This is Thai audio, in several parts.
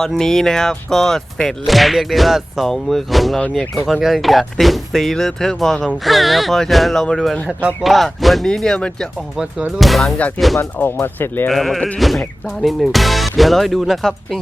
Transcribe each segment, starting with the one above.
อนนี้นะครับ ก็เสร็จแล้วเรียกได้ว่าสองมือของเราเนี่ยก็ค่อนข้างจะติดสีเลอะเทอะพอสมควรนะเพราะฉะนั้นเรามาดูกันนะครับว่าวันนี้เนี่ยมันจะออกมาสวยหรือเปล่าหลังจากที่มันออกมาเสร็จแล้วนะมันก็จะแปลกตานิดนึงเดี๋ยวเราให้ดูนะครับนี่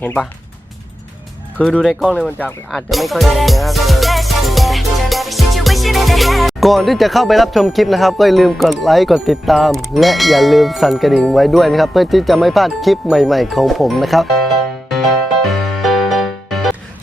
เห็นปะคือดูในกล้องเลยมันจะอาจจะไม่ค่อยเห็นนะครับก่อนที่จะเข้าไปรับชมคลิปนะครับ ก็อย่าลืมกดไลค์กดติดตาม และอย่าลืมสั่นกระดิ่งไว้ด้วยนะครับ เพื่อที่จะไม่พลาดคลิปใหม่ ๆ ของผมนะครับ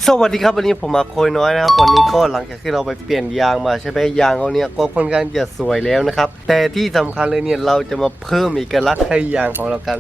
สวัสดีครับวันนี้ผมมาโคยน้อยนะครับวันนี้ก็หลังจากที่เราไปเปลี่ยนยางมาใช่ไหมยางเขาเนี่ยก็ค่อนข้างจะสวยแล้วนะครับ แต่ที่สำคัญเลยเนี่ยเราจะมาเพิ่มเอกลักษณ์ให้ยางของเรากัน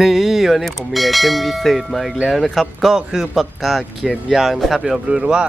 นี่วันนี้ผมมีไอเทมพิเศษมาอีกแล้วนะครับ ก็คือปากกาเขียนยางนะครับเดี๋ยวเราดูนะว่า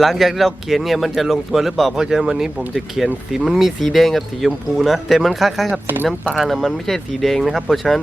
หลังจากที่เราเขียนเนี่ยมันจะลงตัวหรือเปล่าเพราะฉะนั้นวันนี้ผมจะเขียนสีมันมีสีแดงกับสีชมพูนะ แต่มันคล้ายๆกับสีน้ำตาลนะมันไม่ใช่สีแดงนะครับ เพราะฉะนั้น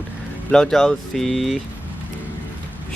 เราจะเอาสี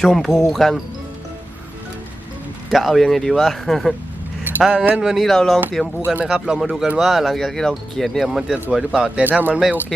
ชมพูกัน จะเอายังไงดีวะ อ่างั้นวันนี้เราลองเสียมพูกันนะครับ เรามาดูกันว่าหลังจากที่เราเขียนเนี่ยมันจะสวยหรือเปล่า แต่ถ้ามันไม่โอเค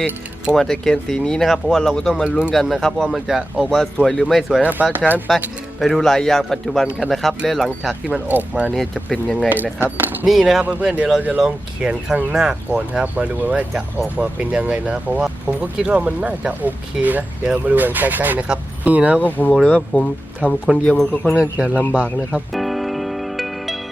ผมอาจจะเขียนสีนี้นะครับ เพราะว่าเราก็ต้องมาลุ้นกันนะครับ ว่ามันจะออกมาสวยหรือไม่สวยนะครับเพราะฉะนั้นไปไปดูลายยางปัจจุบันกันนะครับ และหลังจากที่มันออกมาเนี่ยจะเป็นยังไงนะครับ นี่นะครับเพื่อนๆเดี๋ยวเราจะลองเขียนข้างหน้าก่อนครับ มาดูกันว่าจะออกมาเป็นยังไงนะครับเพราะว่าผมก็คิดว่ามันน่าจะโอเคนะ เดี๋ยวเรามาดูกันใกล้ๆนะครับ นี่นะก็ผมบอกเลยว่าผมทำคนเดียวมันก็ค่อนข้างจะลำบากนะครับ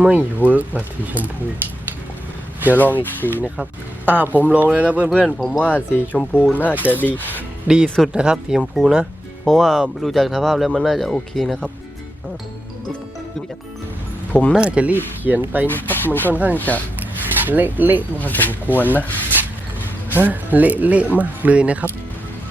ไม่เวิร์กว่ะสีชมพู เดี๋ยวลองอีกสีนะครับ อ่าผมลองเลยนะเพื่อนๆ ผมว่าสีชมพูน่าจะดีดีสุดนะครับ สีชมพูนะ เพราะว่าดูจากสภาพแล้วมันน่าจะโอเคนะครับ ผมน่าจะรีบเขียนไปนะครับ มันค่อนข้างจะเละเละๆพอสมควรนะฮะเละเละมากเลยนะครับ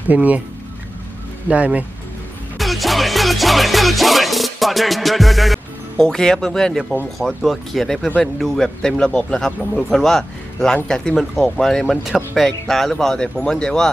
เป็นไง ได้ไหม โอเคครับเพื่อนๆเดี๋ยวผมขอตัวเขียนให้เพื่อนๆดูแบบเต็มระบบนะครับเรามาดูกันว่าหลังจากที่มันออกมาเนี่ยมันจะแปลกตาหรือเปล่า แต่ผมมั่นใจว่า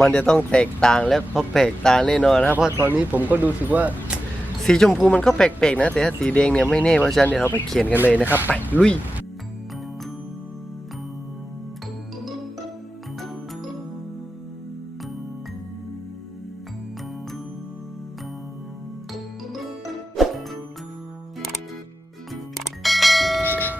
มันจะต้องแตกต่างและพอแปลกตาแน่นอนนะเพราะตอนนี้ผมก็ดูสึกว่าสีชมพูมันก็แปลกๆนะ แต่ถ้าสีแดงเนี่ยไม่แน่เพราะฉะนั้นเดี๋ยวเราไปเขียนกันเลยนะครับ ไปลุย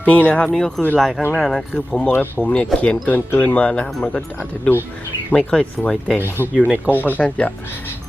นี่นะครับนี่ก็คือลายข้างหน้านะคือผมบอกแล้วผมเนี่ยเขียนเกินเกินมานะครับ มันก็อาจจะดูไม่ค่อยสวยแต่อยู่ในกล้องค่อนข้างจะ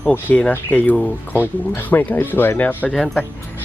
โอเคนะแต่อยู่ของจริงไม่ค่อยสวยนะครับเพราะฉะนั้นไป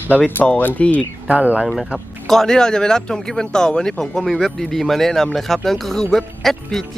เราไปต่อกันที่ด้านหลังนะครับ ก่อนที่เราจะไปรับชมคลิปกันต่อวันนี้ผมก็มีเว็บดีๆมาแนะนำนะครับ นั่นก็คือเว็บ SPG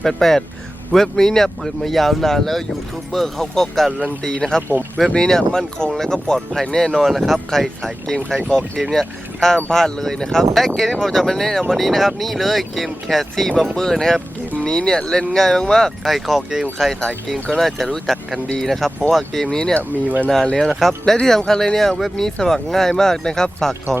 1688เว็บนี้เนี่ยเปิดมายาวนานแล้วยูทูบเบอร์เขาก็การันตีนะครับผม เว็บนี้เนี่ยมั่นคงและก็ปลอดภัยแน่นอนนะครับ ใครสายเกมใครกอเกมเนี่ยห้ามพลาดเลยนะครับและเกมที่ผมจะมาแนะนำวันนี้นะครับนี่เลยเกม c a s s i e Bomber นะครับเกมนี้เนี่ยเล่นง่ายมากๆใครคอเกมใครสายเกมก็น่าจะรู้จักกันดีนะครับเพราะว่าเกมนี้เนี่ยมีมานานแล้วนะครับและที่สำคัญเลยเนี่ยเว็บนี้สมัครง่ายมากนะครับฝากถอน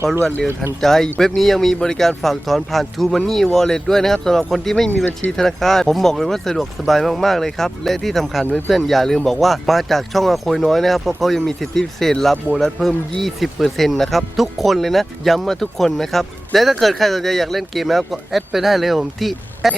ก็รวดเร็วทันใจ เว็บนี้ยังมีบริการฝากถอนผ่าน t ู Money Wallet ด้วยนะครับสำหรับคนที่ไม่มีบัญชีธนาคารผมบอกเลยว่าสะดวกสบายมากๆเลยครับและที่สำคัญเพื่อนๆอย่าลืมบอกว่ามาจากช่องอาโคยน้อยนะครับเพราะเขายังมีสิทธิพิเศษรับโบนัสเพิ่ม 20%นะครับทุกคนเลยนะย้ำมาทุกคนนะครับและถ้าเกิดใครสนใจอยากเล่นเกมนะครับก็แอดไปได้เลยผมที่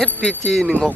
SPG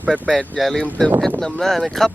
1688อย่าลืมเติมแอดนำหน้านะครับ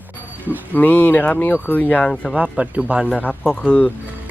นี่นะครับนี่ก็คือยางสภาพปัจจุบันนะครับก็คือ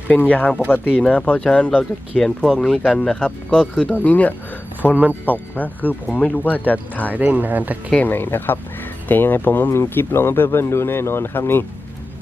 เป็นยางปกตินะ เพราะฉะนั้นเราจะเขียนพวกนี้กันนะครับ ก็คือตอนนี้เนี่ยฝนมันตกนะ คือผมไม่รู้ว่าจะถ่ายได้นานทักแค่ไหนนะครับ แต่ยังไงผมว่ามีคลิปลองให้เพื่อนๆดูแน่นอนนะครับนี่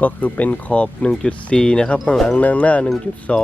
ก็คือเป็นขอบ 1.4 นะครับ ข้างหลังหน้าหน้า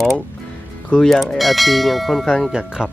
1.2 คือยาง IRC เนี่ยค่อนข้างจะขับ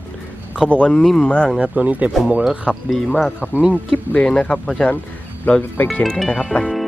เขาบอกว่านิ่มมากนะตัวนี้แต่ผมบอกเลยว่าขับดีมากขับนิ่งกิ๊บเลยนะครับ เพราะฉะนั้นเราไปเขียนกันนะครับไป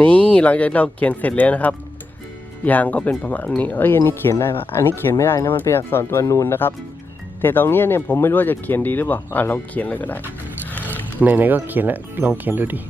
นี่หลังจากเราเขียนเสร็จแล้วนะครับ ยางก็เป็นประมาณนี้ เอ้ยอันนี้เขียนได้ปะอันนี้เขียนไม่ได้นะมันเป็นอักษรตัวนูนนะครับ แต่ตรงเนี้ยเนี่ยผมไม่รู้ว่าจะเขียนดีหรือเปล่าอะเราเขียนเลยก็ได้ไหนๆก็เขียนแล้วลองเขียนดูดิ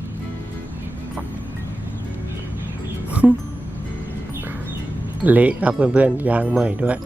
เละครับเพื่อนๆยางใหม่ด้วย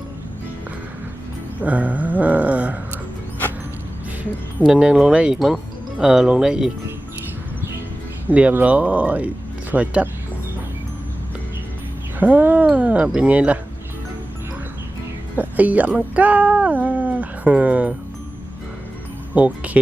อ่านันยังลงได้อีกมั้งเออลงได้อีก เรียบร้อย สวยจัดฮ่าเป็นไงล่ะไอ้ยาลังกาฮ่าโอเค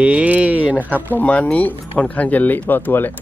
นะครับ ประมาณนี้ค่อนข้างจะเละพอตัวเลย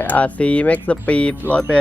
IRC Max Speed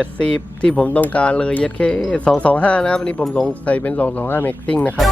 180 ที่ผมต้องการเลยยัดแค่225 นะครับอันนี้ผมสงใสัยเป็น 225 Maxing นะครับ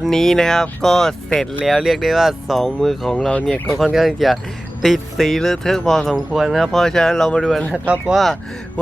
อนนี้นะครับก็เสร็จแล้วเรียกได้ว่า 2 มือของเราเนี่ยก็ค่อนข้างจะติดสีเลอะเทอะพอสมควรนะครับเพราะฉะนั้นเรามาดูนะครับว่า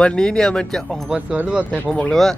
วันนี้เนี่ยมันจะออกมาสวยหรือเปล่าแต่ผมบอกเลยว่า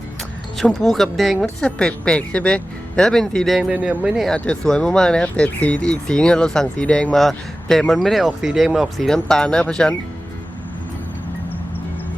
ชมพูกับแดงมันจะแปลกๆใช่ไหมแต่ถ้าเป็นสีแดงเลยเนี่ยไม่แน่อาจจะสวยมากๆนะครับแต่สีอีกสีเนี่ยเราสั่งสีแดงมา แต่มันไม่ได้ออกสีแดงมันออกสีน้ำตาลนะเพราะฉะนั้น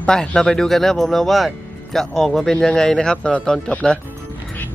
ไปเราไปดูกันนะผมนะว่าจะออกมาเป็นยังไงนะครับสำหรับตอนจบนะ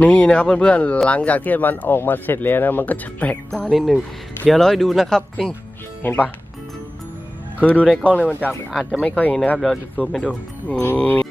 นี่นะครับเพื่อนๆหลังจากที่มันออกมาเสร็จแล้วนะมันก็จะแปลกตานิดนึงเดี๋ยวเราให้ดูนะครับนี่เห็นปะคือดูในกล้องเนี่ยมันจะอาจจะไม่ค่อยเห็นนะครับเดี๋ยวจะซูมให้ดูนี่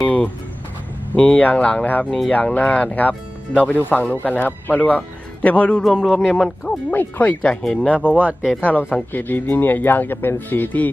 นี่นี่ยางหลังนะครับนี่ยางหน้านะครับ เราไปดูฝั่งนู้นกันนะครับ มาดูว่า แต่พอดูรวมๆเนี่ยมันก็ไม่ค่อยจะเห็นนะ เพราะว่าแต่ถ้าเราสังเกตดีๆเนี่ยยางจะเป็นสีที่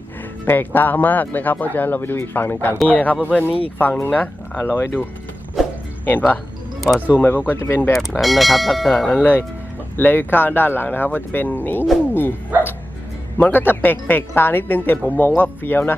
แปลกตามากนะครับเพราะฉะนั้นเราไปดูอีกฝั่งหนึ่งกันนี่นะครับเพื่อนๆนี่อีกฝั่งหนึ่งนะอะเราให้ดู เห็นปะพอซูมไปปุ๊บก็จะเป็นแบบนั้นนะครับ ลักษณะนั้นเลย แล้วข้างด้านหลังนะครับ ก็จะเป็นนี่มันก็จะแปลกๆตานิดนึงแต่ผมมองว่าเฟี้ยวนะ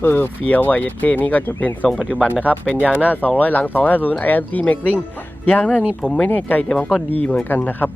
เออเฟียวว่ะเย็ดเคนี่ก็จะเป็นทรงปัจจุบันนะครับ เป็นยางหน้า 200 หลัง 250 IRC Maxing ยางหน้านี้ผมไม่แน่ใจแต่มันก็ดีเหมือนกันนะครับ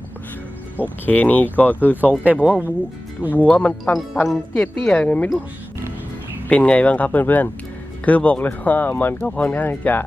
โอเคนี่ก็คือทรงเต้ผมว่าหัวมันตันตันเตี้ยเตี้ยไงไม่รู้ เป็นไงบ้างครับเพื่อนๆ คือบอกเลยว่ามันก็ค่อนข้างจะ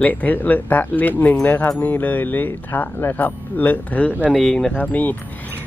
เละเทอะเลอะทะเละหนึ่งนะครับ นี่เลยเละทะนะครับเลอะเทอะนั่นเองนะครับ นี่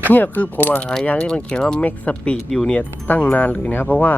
เนี่ยคือผมหายางที่มันเขียนว่า Max Speed อยู่เนี่ยตั้งนานเลยนะครับเพราะว่า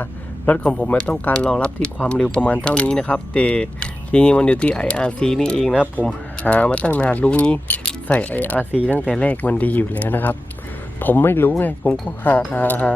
รถของผมไมันต้องการรองรับที่ความเร็วประมาณเท่านี้นะครับ แต่จริงๆมันอยู่ที่ IRC นี่เองนะผมหามาตั้งนานรู้งี้ใส่ IRC ตั้งแต่แรกมันดีอยู่แล้วนะครับ ผมไม่รู้ไง ผมก็หาหาหา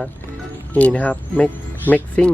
นี่นะครับ Max Maxing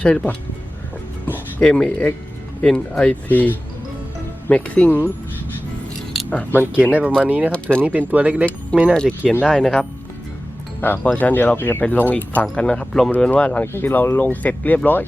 ใช่หรือเปล่า M A X N I C Maxing อะมันเขียนได้ประมาณนี้นะครับ ส่วนนี้เป็นตัวเล็กๆ ไม่น่าจะเขียนได้นะครับ อ่าเพราะฉะนั้นเดี๋ยวเราจะไปลงอีกฝั่งกันนะครับเรามาดูกันว่าหลังจากที่เราลงเสร็จเรียบร้อย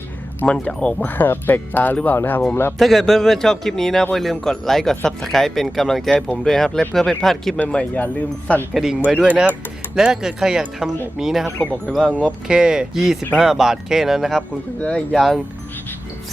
มันจะออกมาแปลกตาหรือเปล่านะครับผมนะถ้าเกิดเพื่อนๆชอบคลิปนี้นะอย่าลืมกดไลค์กด Subscribe เป็นกำลังใจให้ผมด้วยครับ และเพื่อไม่พลาดคลิปใหม่ๆอย่าลืมสั่นกระดิ่งไว้ด้วยนะครับและถ้าเกิดใครอยากทำแบบนี้นะครับ ก็บอกเลยว่างบแค่ 25 บาทแค่นั้นนะครับ คุณก็จะได้ยาง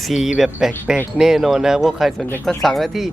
สีแบบแปลกๆแน่นอนนะครับว่าใครสนใจก็สั่งได้ที่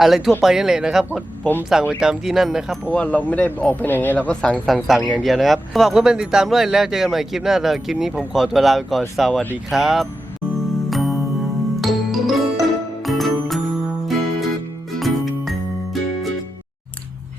อะไรทั่วไปนั่นแหละนะครับเพราะผมสั่งประจำที่นั่นนะครับ เพราะว่าเราไม่ได้ออกไปไหนไงเราก็สั่งสั่งสั่งอย่างเดียวนะครับฝากเพื่อนๆติดตามด้วยแล้วเจอกันใหม่คลิปหน้าสำหรับคลิปนี้ผมขอตัวลาไปก่อนสวัสดีครับ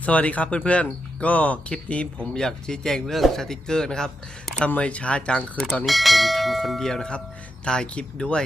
สวัสดีครับเพื่อนๆ ก็คลิปนี้ผมอยากชี้แจงเรื่องสติกเกอร์นะครับทำไมช้าจังคือตอนนี้ผมทำคนเดียวนะครับถ่ายคลิปด้วย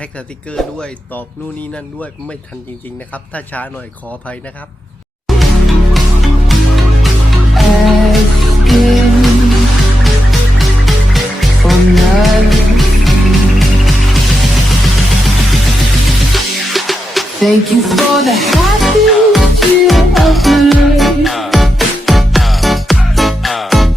ท็กสติกเกอร์ด้วยตอบนู่นนี่นั่นด้วยไม่ทันจริง ๆ นะครับ ถ้าช้าหน่อยขออภัยนะครับ Thank you for the happy